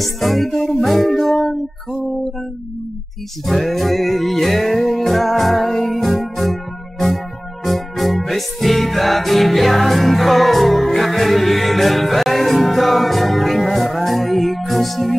stai dormendo ancora, non ti sveglierai. Vestita di bianco, capelli nel vento, rimarrai così.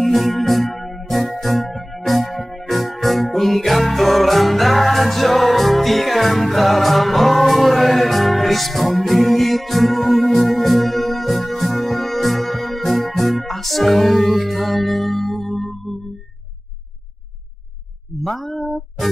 Un gatto randagio ti canta l'amore, rispondi tu. Ascoltalo. Ma tu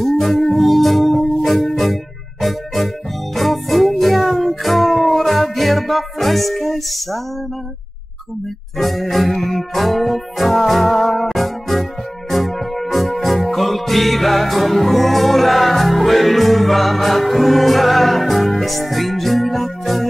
profumi ancora di erba fresca e sana come tempo fa. Coltiva con cura quell'uva matura e stringila a te.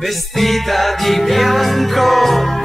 Vestita di bianco,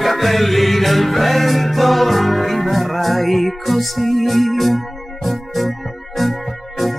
capelli nel vento, rimarrai così.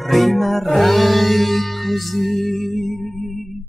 Rimarrai così.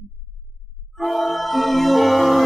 Io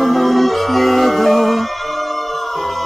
non chiedo,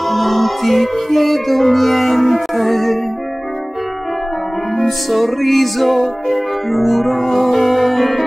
non ti chiedo niente, un sorriso puro.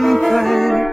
Mente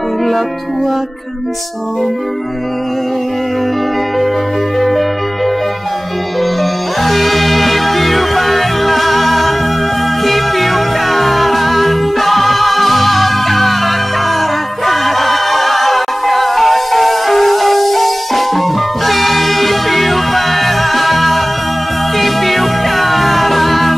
quella tua canzone.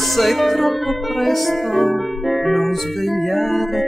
Forse è troppo presto, non svegliarti.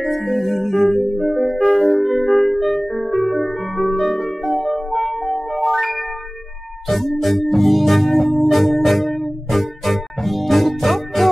Purtroppo,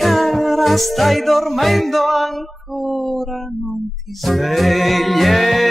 cara, stai dormendo ancora, non ti sveglierai.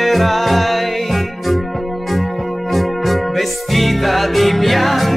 vestita di bianco,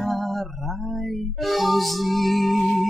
sarai così.